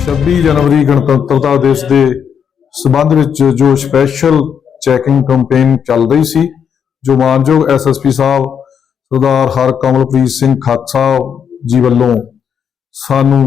26 ਜਨਵਰੀ ਗਣਤੰਤਰਤਾ ਦਿਵਸ ਦੇ ਸਬੰਧ ਵਿੱਚ ਜੋ ਸਪੈਸ਼ਲ ਚੈਕਿੰਗ ਕੈਂਪੇਨ ਚੱਲ ਰਹੀ ਸੀ, ਜੋ ਮਾਨਯੋਗ ਐਸਐਸਪੀ ਸਾਹਿਬ, ਸਰਦਾਰ ਹਰ ਕਮਲਪ੍ਰੀਤ ਸਿੰਘ ਖਾਕ ਸਾਹਿਬ ਜੀ ਵੱਲੋਂ ਸਾਨੂੰ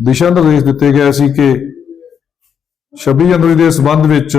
ਦਿਸ਼ਾ ਨਿਰਦੇਸ਼ ਦਿੱਤੇ ਗਏ ਸੀ ਕਿ 26 ਜਨਵਰੀ ਦੇ ਸਬੰਧ ਵਿੱਚ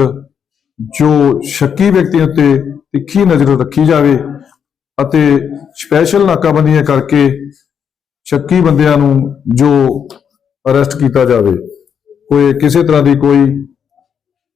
ਜੋ ਸ਼ੱਕੀ ਵਿਅਕਤੀਆਂ ਉੱਤੇ ਤਿੱਖੀ ਨਜ਼ਰ ਰੱਖੀ ਜਾਵੇ ਅਤੇ ਸਪੈਸ਼ਲ ਨਾਕਾਬੰਦੀਆਂ ਕਰਕੇ ਸ਼ੱਕੀ ਬੰਦਿਆਂ ਨੂੰ ਜੋ ਅਰੈਸਟ ਕੀਤਾ ਜਾਵੇ। ਕੋਈ ਕਿਸੇ ਤਰ੍ਹਾਂ ਦੀ ਕੋਈ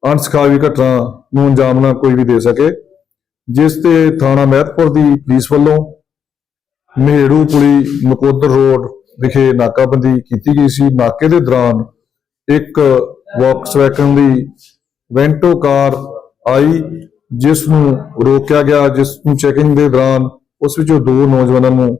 ਅਣਸਖਾਵੀ ਘਟਨਾ ਨੂੰ ਅੰਜਾਮ ਨਾ ਕੋਈ ਵੀ ਦੇ ਸਕੇ, ਜਿਸ ਤੇ ਥਾਣਾ ਮਹਿਤਪੁਰ ਦੀ ਪੁਲਿਸ ਵੱਲੋਂ ਮਹੇੜੂ ਪੁਲੀ ਨਕੋਦਰ ਰੋਡ ਵਿਖੇ ਨਾਕਾਬੰਦੀ ਕੀਤੀ ਗਈ ਸੀ। ਨਾਕੇ ਦੇ ਦੌਰਾਨ ਇੱਕ ਵੌਕਸਵੈਗਨ ਦੀ ਵੈਂਟੋ ਕਾਰ ਆਈ, ਜਿਸ ਨੂੰ ਰੋਕਿਆ ਗਿਆ, ਜਿਸ ਨੂੰ ਚੈਕਿੰਗ ਦੇ ਦੌਰਾਨ ਉਸ ਵਿੱਚੋਂ ਦੋ ਨੌਜਵਾਨਾਂ ਨੂੰ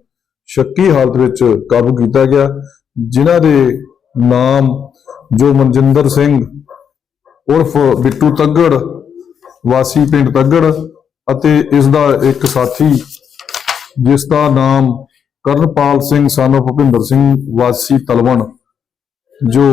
ਸ਼ੱਕੀ ਹਾਲਤ ਵਿੱਚ ਕਾਬੂ ਕੀਤਾ ਗਿਆ, ਜਿਨ੍ਹਾਂ ਦੇ ਨਾਮ ਜੋ ਮਨਜਿੰਦਰ ਸਿੰਘ ਉਰਫ ਬਿੱਟੂ ਤੱਗੜ, ਵਾਸੀ ਪਿੰਡ ਤੱਗੜ ਅਤੇ ਇਸ ਦਾ ਇੱਕ ਸਾਥੀ, ਜਿਸ ਦਾ ਨਾਮ ਕਰਨਪਾਲ ਸਿੰਘ ਸਾਨੋ ਭੁਪਿੰਦਰ ਸਿੰਘ, ਵਾਸੀ ਤਲਵਣ, ਜੋ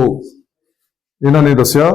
ਇਹਨਾਂ ਨੇ ਦੱਸਿਆ,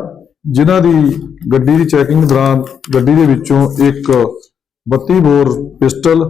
ਜਿਨ੍ਹਾਂ ਦੀ ਗੱਡੀ ਦੀ ਚੈਕਿੰਗ ਦੌਰਾਨ ਗੱਡੀ ਦੇ ਵਿੱਚੋਂ ਇੱਕ 32 ਬੋਰ ਪਿਸਟਲ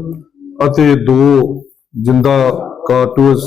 ਅਤੇ ਦੋ ਜਿੰਦਾ ਕਾਰਟੂਜ਼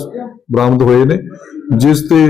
ਬਰਾਮਦ ਹੋਏ ਨੇ, ਜਿਸ ਤੇ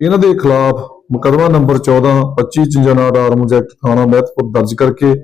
ਇਹਨਾਂ ਦੇ ਖਿਲਾਫ ਮੁਕੱਦਮਾ ਨੰਬਰ 14 25 ਚੰਜਨਾੜ ਆਰਮਜ਼ ਐਕਟ ਥਾਣਾ ਮਹਿਤਪੁਰ ਦਰਜ ਕਰਕੇ,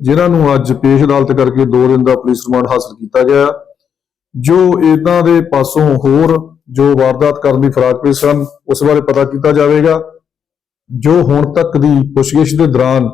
ਜਿਨ੍ਹਾਂ ਨੂੰ ਅੱਜ ਪੇਸ਼ ਅਦਾਲਤ ਕਰਕੇ 2 ਦਿਨ ਦਾ ਪੁਲਿਸ ਰਿਮਾਂਡ ਹਾਸਲ ਕੀਤਾ ਗਿਆ ਜੋ ਇਹਨਾਂ ਦੇ ਪਾਸੋਂ ਹੋਰ ਜੋ ਵਾਰਦਾਤ ਕਰਨ ਦੀ ਫਰਾਕ ਵਿੱਚ ਸਨ ਉਸ ਬਾਰੇ ਪਤਾ ਕੀਤਾ ਜਾਵੇਗਾ। ਜੋ ਹੁਣ ਤੱਕ ਦੀ ਪੁੱਛਗਿੱਛ ਦੇ ਦੌਰਾਨ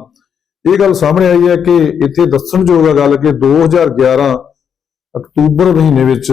ਇਹ ਗੱਲ ਸਾਹਮਣੇ ਆਈ ਹੈ ਕਿ ਇੱਥੇ ਦੱਸਣਯੋਗ ਹੈ ਗੱਲ ਕਿ 2011 ਅਕਤੂਬਰ ਮਹੀਨੇ ਵਿੱਚ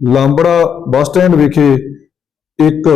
ਲਾਂਬੜਾ ਬੱਸ ਸਟੈਂਡ ਵਿਖੇ ਇੱਕ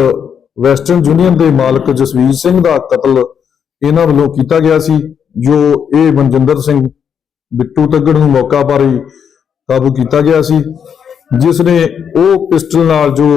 ਵੈਸਟਰਨ ਯੂਨੀਅਨ ਦੇ ਮਾਲਕ ਜਸਵੀਰ ਸਿੰਘ ਦਾ ਕਤਲ ਇਹਨਾਂ ਵੱਲੋਂ ਕੀਤਾ ਗਿਆ ਸੀ, ਜੋ ਇਹ ਮਨਜਿੰਦਰ ਸਿੰਘ ਬਿੱਟੂ ਤੱਗੜ ਨੂੰ ਮੌਕਾ ਪਰ ਹੀ ਕਾਬੂ ਕੀਤਾ ਗਿਆ ਸੀ, ਜਿਸ ਨੇ ਉਹ ਪਿਸਟਲ ਨਾਲ ਜੋ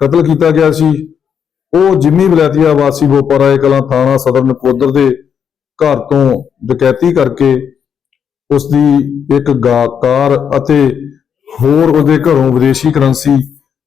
ਕਤਲ ਕੀਤਾ ਗਿਆ ਸੀ, ਉਹ ਜਿੰਮੀ ਬਲੈਤੀਆ ਵਾਸੀ ਬੋਪਰਾਏ ਕਲਾਂ ਥਾਣਾ ਸਦਰ ਨਕੋਦਰ ਦੇ ਘਰ ਤੋਂ ਡਕੈਤੀ ਕਰਕੇ ਉਸ ਦੀ ਇੱਕ ਗਾਕਾਰ ਅਤੇ ਹੋਰ ਉਹਦੇ ਘਰੋਂ ਵਿਦੇਸ਼ੀ ਕਰੰਸੀ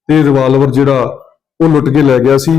ਤੇ ਰਿਵਾਲਵਰ ਜਿਹੜਾ ਉਹ ਲੁੱਟ ਕੇ ਲੈ ਗਿਆ ਸੀ।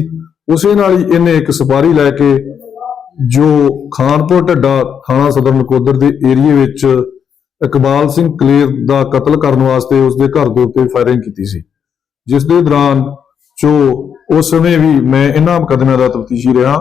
ਉਸੇ ਨਾਲ ਹੀ ਇਹਨੇ ਇੱਕ ਸਪਾਰੀ ਲੈ ਕੇ ਜੋ ਖਾਨਪੁਰ ਢੱਡਾ ਥਾਣਾ ਸਦਰ ਨਕੋਦਰ ਦੇ ਏਰੀਏ ਵਿੱਚ ਇਕਬਾਲ ਸਿੰਘ ਕਲੇਰ ਦਾ ਕਤਲ ਕਰਨ ਵਾਸਤੇ ਉਸ ਦੇ ਘਰ ਦੇ ਉੱਤੇ ਫਾਇਰਿੰਗ ਕੀਤੀ ਸੀ। ਜਿਸ ਦੇ ਦੌਰਾਨ ਜੋ ਉਸ ਸਮੇਂ ਵੀ ਮੈਂ ਇਹਨਾਂ ਮੁਕੱਦਮਿਆਂ ਦਾ ਤਫਤੀਸ਼ੀ ਰਿਹਾ,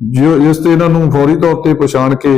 ਜੋ ਇਸ ਤੇ ਇਹਨਾਂ ਨੂੰ ਫੌਰੀ ਤੌਰ ਤੇ ਪਛਾਣ ਕੇ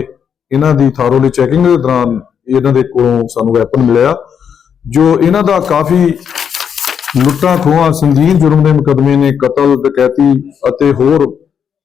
ਇਹਨਾਂ ਦੀ ਥਾਰੋਲੀ ਚੈਕਿੰਗ ਦੇ ਦੌਰਾਨ ਇਹਨਾਂ ਦੇ ਕੋਲੋਂ ਸਾਨੂੰ ਵੈਪਨ ਮਿਲਿਆ, ਜੋ ਇਹਨਾਂ ਦਾ ਕਾਫੀ ਲੁੱਟਾਂ ਖੋਹਾਂ ਸੰਗੀਨ ਜੁਰਮ ਦੇ ਮੁਕੱਦਮੇ ਨੇ ਕਤਲ, ਡਕੈਤੀ ਅਤੇ ਹੋਰ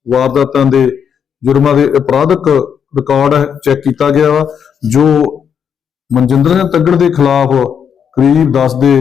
ਵਾਰਦਾਤਾਂ ਦੇ ਜੁਰਮਾਂ ਦੇ ਅਪਰਾਧਕ ਰਿਕਾਰਡ ਚੈੱਕ ਕੀਤਾ ਗਿਆ ਵਾ, ਜੋ ਮਨਜਿੰਦਰ ਸਿੰਘ ਤੱਗੜ ਦੇ ਖਿਲਾਫ ਕਰੀਬ 10 ਦੇ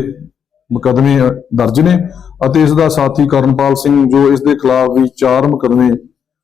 ਮੁਕੱਦਮੇ ਦਰਜ ਨੇ ਅਤੇ ਇਸ ਦਾ ਸਾਥੀ ਕਰਨਪਾਲ ਸਿੰਘ ਜੋ ਇਸ ਦੇ ਖਿਲਾਫ ਵੀ 4 ਮੁਕੱਦਮੇ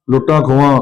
ਲੁੱਟਾਂ ਖੋਹਾਂ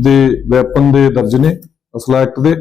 ਦੇ ਵੈਪਨ ਦੇ ਦਰਜ ਨੇ, ਅਸਲਾ ਐਕਟ ਦੇ,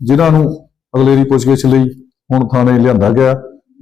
ਜਿਨ੍ਹਾਂ ਨੂੰ ਅਗਲੇਰੀ ਪੁੱਛਗਿੱਛ ਲਈ ਹੁਣ ਥਾਣੇ ਲਿਆਂਦਾ ਗਿਆ,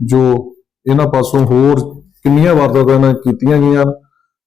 ਜੋ ਇਹਨਾਂ ਪਾਸੋਂ ਹੋਰ ਕਿੰਨੀਆਂ ਵਾਰਦਾਤਾਂ ਇਹਨਾਂ ਕੀਤੀਆਂ ਗਈਆਂ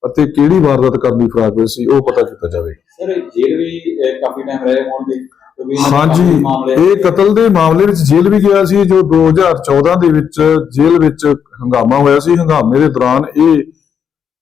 ਅਤੇ ਕਿਹੜੀ ਵਾਰਦਾਤ ਕਰਨ ਦੀ ਵਿੱਚ ਸੀ ਉਹ ਪਤਾ ਕੀਤਾ ਜਾਵੇ। ਸਰ ਜੇਲ੍ਹ ਵੀ ਕਾਫੀ ਟਾਈਮ ਰਹੇ ਹੋਣਗੇ ਹਾਂਜੀ ਇਹ ਕਤਲ ਦੇ ਮਾਮਲੇ ਵਿੱਚ ਜੇਲ੍ਹ ਵੀ ਗਿਆ ਸੀ ਜੋ 2014 ਦੇ ਵਿੱਚ ਜੇਲ੍ਹ ਵਿੱਚ ਹੰਗਾਮਾ ਹੋਇਆ ਸੀ। ਹੰਗਾਮੇ ਦੇ ਦੌਰਾਨ ਇਹ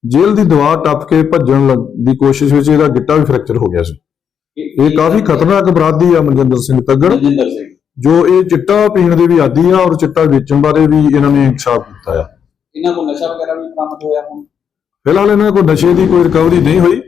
ਜੇਲ੍ਹ ਦੀ ਦੀਵਾਰ ਟੱਪ ਕੇ ਭੱਜਣ ਦੀ ਕੋਸ਼ਿਸ਼ ਵਿੱਚ ਇਹਦਾ ਗਿੱਟਾ ਵੀ ਫ੍ਰੈਕਚਰ ਹੋ ਗਿਆ ਸੀ। ਇਹ ਕਾਫੀ ਖਤਰਨਾਕ ਅਪਰਾਧੀ ਆ ਮਨਜਿੰਦਰ ਸਿੰਘ ਤੱਗੜ। ਰਜਿੰਦਰ ਸਿੰਘ। ਜੋ ਇਹ ਚਿੱਟਾ ਪੀਣ ਦੇ ਵੀ ਆਦੀ ਆ ਔਰ ਚਿੱਟਾ ਵੇਚਣ ਬਾਰੇ ਵੀ ਇਹਨਾਂ ਨੇ ਇਨਕਸ਼ਾਫ ਕੀਤਾ ਆ। ਇਹਨਾਂ ਕੋਲ ਨਸ਼ਾ ਵਗੈਰਾ ਵੀ ਬਰਾਮਦ ਹੋਇਆ ਹੁਣ? ਫਿਲਹਾਲ ਇਹਨਾਂ ਕੋਲ ਨਸ਼ੇ ਦੀ ਕੋਈ ਰਿਕਵਰੀ ਨਹੀਂ ਹੋਈ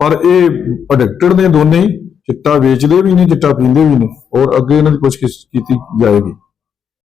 ਪਰ ਇਹ ਅਡਿਕਟਡ ਨੇ ਦੋਨੇ ਹੀ ਚਿੱਟਾ ਵੇਚਦੇ ਵੀ ਨੇ ਚਿੱਟਾ ਪੀਂਦੇ ਵੀ ਨੇ ਔਰ ਅੱਗੇ ਇਹਨਾਂ ਦੀ ਪੁੱਛਗਿੱਛ ਕੀਤੀ ਜਾਏਗੀ।